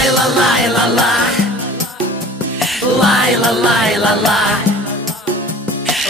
Лай ла лай ла ла Лай ла лай ла ла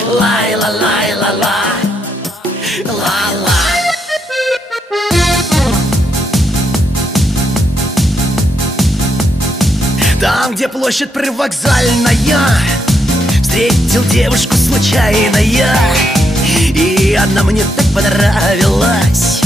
Лай ла лай ла ла Ла ла Там, где площадь привокзальная Встретил девушку случайно я И она мне так понравилась.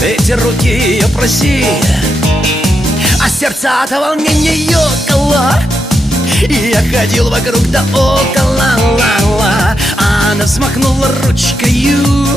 Эти руки ее проси А сердце от волнения ёкало. И я ходил вокруг да около ла-ла. Она взмахнула ручкою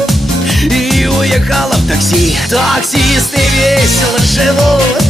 И уехала в такси. Таксисты весело живут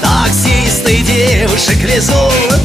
Таксисты девушек везут.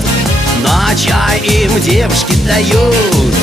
На чай им девушки дают.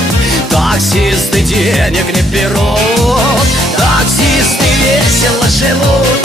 Таксисты денег не берут. Таксисты весело живут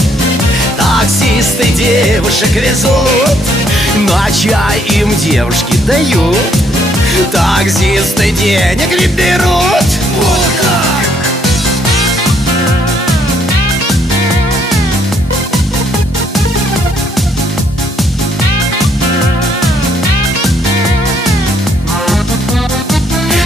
Таксисты девушек везут. На чай им девушки дают? Таксисты денег не берут. Вот как!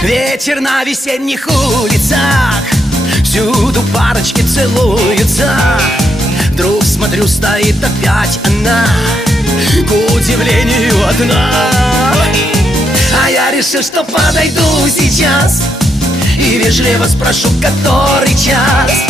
Вечер на весенних улицах Всюду парочки целуются Смотрю, стоит опять она К удивлению одна. А я решил, что подойду сейчас И вежливо спрошу, который час.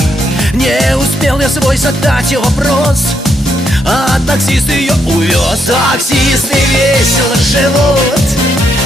Не успел я свой задать вопрос А таксист ее увез. Таксисты весело живут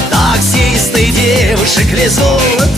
Таксисты девушек везут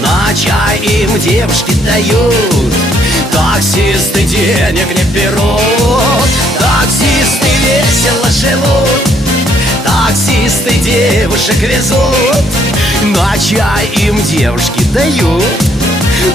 На чай им девушки дают Таксисты денег не берут. Таксисты весело живут. Таксисты девушек везут. На чай им девушки дают.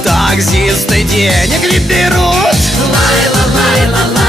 Таксисты денег не берут. Лай-ла-лай-ла-ла Лай-ла-лай-ла-ла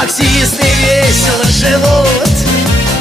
Таксисты весело живут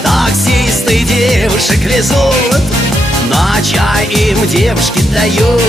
Таксисты девушек везут На чай им девушки дают.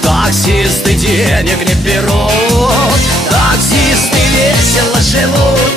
Таксисты денег не берут Таксисты весело живут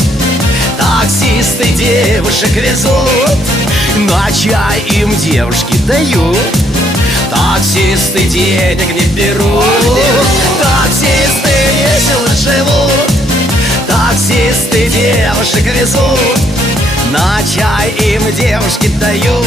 Таксисты девушек везут На чай им девушки дают. Таксисты денег не берут девушек везут На чай им девушки дают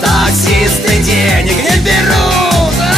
Таксисты денег не берут!